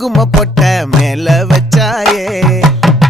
குங்கும பொட்ட மேல வச்சாயே.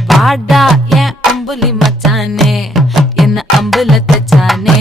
வாடா என் அம்புலி மச்சானே என்ன அம்புல தச்சானே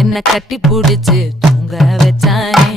என்ன கட்டி பிடிச்சு தூங்க வச்சானே.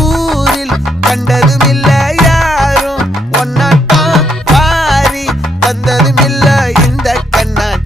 ஊரில் கண்டதும் இல்ல யாரும் ஒன்னாட்டம் பாரி தந்ததும் இல்ல இந்த கண்ணாட்டம்